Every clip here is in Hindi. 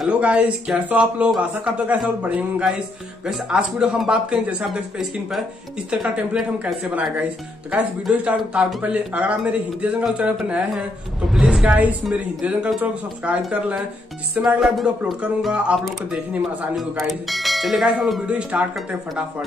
हेलो गाइस कैसे हो आप लोग? आशा करते हो कैसे आप बढ़िया गाइस गाइस आज वीडियो हम बात करें जैसे आप देख सकते हैं स्क्रीन पर, इस तरह का टेम्पलेट हम कैसे बनाए गाइस तो गाइस वीडियो स्टार्ट तार पहले, अगर आप मेरे हिंदी जंगल चैनल पर नए हैं तो प्लीज़ गाइस मेरे हिंदी जंगल चैनल को सब्सक्राइब कर लें, जिससे मैं अगला वीडियो अपलोड करूँगा, आप लोग को देखने में आसानी हो गाइस चलिए गाइस हम लोग वीडियो स्टार्ट करते हैं फटाफट.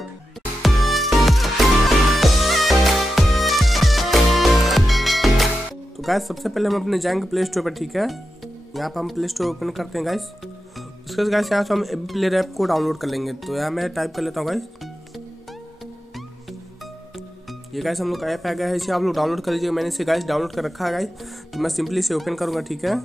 तो गाइस सबसे पहले हम अपने जाएँगे प्ले स्टोर पर, ठीक है? यहाँ पर हम प्ले स्टोर ओपन करते हैं गाइस उसके बाद गाइस यहाँ से हम एबी प्लेयर ऐप को डाउनलोड कर लेंगे. तो यहाँ मैं टाइप कर लेता हूँ गाइस ये गाइस हम लोग का ऐप आ गया है. इसे आप लोग डाउनलोड कर लीजिए मैंने इसे गाइस डाउनलोड कर रखा है गाइस तो मैं सिंपली इसे ओपन करूँगा, ठीक है?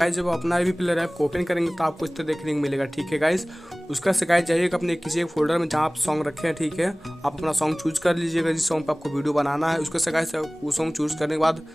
गाइस जब अपना भी प्लेयर ऐप को ओपन करेंगे तो आपको इस तरह देखने को मिलेगा, ठीक है गाइस उसका शिकायत जाइएगा अपने किसी एक फोल्डर में जहाँ आप सॉन्ग रखे हैं ठीक है? आप अपना सॉन्ग चूज़ कर लीजिएगा, जिस सॉन्ग पर आपको वीडियो बनाना है। उसका शिकायत वो सॉन्ग चूज़ करने के बाद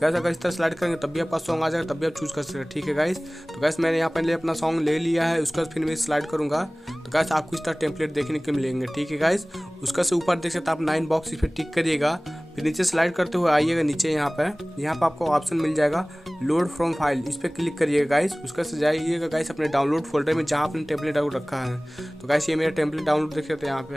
गैस अगर इस तरह स्लाइड करेंगे तब भी आपका सॉन्ग आ जाएगा, तब भी आप चूज़ कर सकते हैं, ठीक है गाइस तो गैस मैंने यहाँ पर अपना सॉन्ग ले लिया है, उसका फिर मैं स्लाइड करूँगा। तो गैस आपको इस तरह टेम्पलेट देखने को मिलेंगे, ठीक है गाइस उसका से ऊपर देख सकते आप नाइन बॉक्स इस पर टिक करिएगा। फिर नीचे स्लाइड करते हुए आइएगा नीचे यहाँ पर यहाँ पर आपको ऑप्शन मिल जाएगा लोड फ्रॉम फ़ाइल इस पर क्लिक करिएगा गाइस उसका से जाइएगा गाइस अपने डाउनलोड फोल्डर में जहाँ आपने टेम्पलेट डाउनलोड रखा है। तो गाइस ये मेरा टेम्पलेट डाउनलोड देख सकते हैं यहाँ पे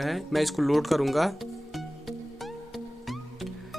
है। मैं इसको लोड करूँगा।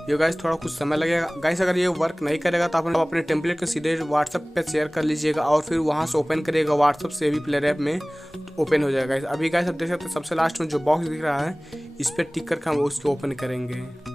ये गाइस थोड़ा कुछ समय लगेगा। गाइस अगर ये वर्क नहीं करेगा तो आप अपने टेम्पलेट को सीधे व्हाट्सअप पे शेयर कर लीजिएगा और फिर वहाँ से ओपन करिएगा व्हाट्सअप से भी प्लेयर ऐप में तो ओपन हो जाएगा गाइस अभी गाइस आप देख सकते हैं सबसे लास्ट में जो बॉक्स दिख रहा है, इस पर टिक करके हम उसको ओपन करेंगे।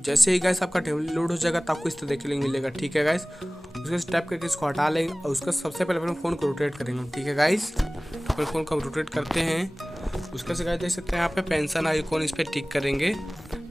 जैसे ही गैस आपका टेबल लोड हो जाएगा तो आपको इस तरह के लिए मिलेगा, ठीक है गैस उसके टैप करके इसको हटा लेंगे और उसका सबसे पहले अपने फ़ोन को रोटेट करेंगे, ठीक है गाइस अपने फ़ोन को हम रोटेट करते हैं। उसका से गाइस देख सकते हैं यहाँ पे पेंसन आइकॉन इस पर टिक करेंगे।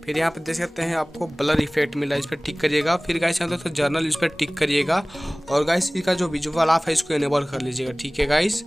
फिर यहाँ पे देख सकते हैं आपको ब्लर इफ़ेक्ट मिला, इस पर टिक करिएगा। फिर गाइस यहाँ तो जर्नल इस पर टिक करिएगा। और गाइस इसका जो विजुअल आप है, इसको इनेबल कर लीजिएगा, ठीक है गाइस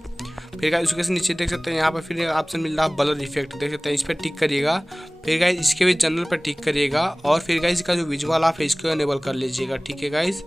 फिर गाइस उसके नीचे देख सकते हैं, यहाँ पर फिर ऑप्शन मिल रहा है ब्लर इफ़ेक्ट देख सकते हैं, इस पर टिक करिएगा। फिर गाइस इसके भी जनरल पर टिक करिएगा। और फिर गाइस इसका जो विजुअल आप है, इसको इनेबल कर लीजिएगा, ठीक है गाइस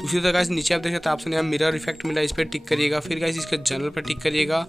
उसी तरह गाइस नीचे आप देख सकते हैं ऑप्शन यहाँ मिरर इफ़ेक्ट मिला, इस पर टिक करिएगा। फिर गाइस इसके जनरल पर टिक करिएगा।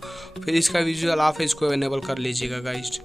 फिर इसका विजुअल ऑफ़ है, इसको इनेबल कर लीजिएगा गाइस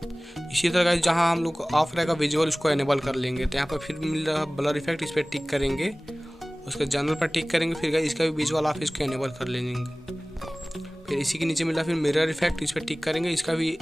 इसी तरह गाइस जहाँ हम लोग ऑफ़ रहेगा विजुअल उसको इनेबल कर लेंगे। तो यहाँ पर फिर मिल रहा है ब्लर इफ़ेक्ट इस पर टिक करेंगे। उसके जनरल पर टिक करेंगे, फिर इसका भी विजुअल ऑफ़ इसको इनेबल कर लेंगे। फिर इसी के नीचे मिल रहा फिर मिरर इफ़ेक्ट इस पर टिक करेंगे। इसका भी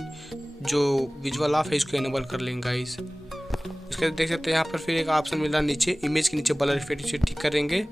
जो विजुअल ऑफ़ है, इसको इनेबल कर लेंगे गाइस उसके देख सकते हैं, यहाँ पर फिर एक ऑप्शन मिल रहा है, नीचे इमेज के नीचे ब्लर इफ़ेक्ट इसे टिक करेंगे।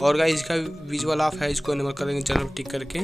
और गाइस इसका विजुअल ऑफ़ है, इसको इनेबल करेंगे जनरल टिक करके।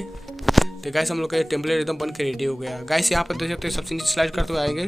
तो गाइस हम लोग का ये टेम्पलेट एकदम बन के रेडी हो गया। गाइस यहाँ पर देख सकते हैं, सबसे नीचे स्लाइड करते हुए आएँगे।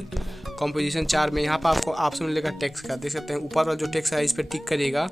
कॉम्पोजिशन चार में यहाँ पर आपको ऑप्शन मिलेगा टैक्स का देख सकते हैं। ऊपर वाला जो टैक्स है, इस पर टिक करिएगा।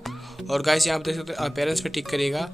और गाइस यहाँ पर देख सकते हैं पेरेंट्स पर टिक करिएगा।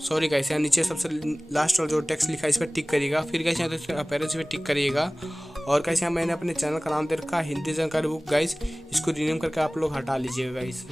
सॉरी गाइस यहाँ नीचे सबसे लास्ट वाला जो टैक्स लिखा है, इस पर टिक करिएगा। फिर गाइस यहाँ देख सकते हैं पेरेंट्स पर टिक करिएगा। और गाइस यहाँ मैंने अपने चैनल का नाम दे रखा हिंदी जानकारी बुक गाइस इसको रिन्यू करके आप लोग हटा लीजिएगा गाइस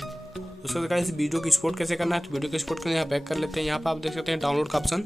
उसके बाद इस वीडियो की स्पोर्ट कैसे करना है तो वीडियो की स्पोर्ट करना यहाँ बैक कर लेते हैं। यहाँ पर आप देख सकते हैं डाउनलोड का ऑप्शन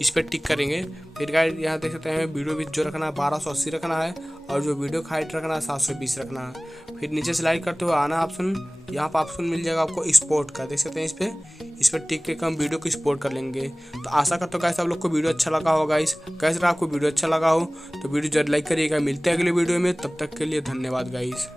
इस पर टिक करेंगे। फिर गाइड यहाँ देख सकते हैं वीडियो भी जो रखना है, बारह सौ रखना है, और जो वीडियो का हाइट रखना है, सात सौ बीस रखना है। फिर नीचे स्लाइड करते हुए आना ऑप्शन यहाँ पर ऑप्शन मिल जाएगा आपको स्पोर्ट का। देख सकते हैं इस पर इस पर टिक करके हम वीडियो को स्पोर्ट कर लेंगे। तो आशा करता हूँ कैसे आप लोग को वीडियो अच्छा लगा होगा इस कैसे रहा आपको वीडियो अच्छा लगा हो तो वीडियो ज़रूर लाइक करिएगा। मिलते हैं अगले वीडियो में, तब तक के लिए धन्यवाद गाइस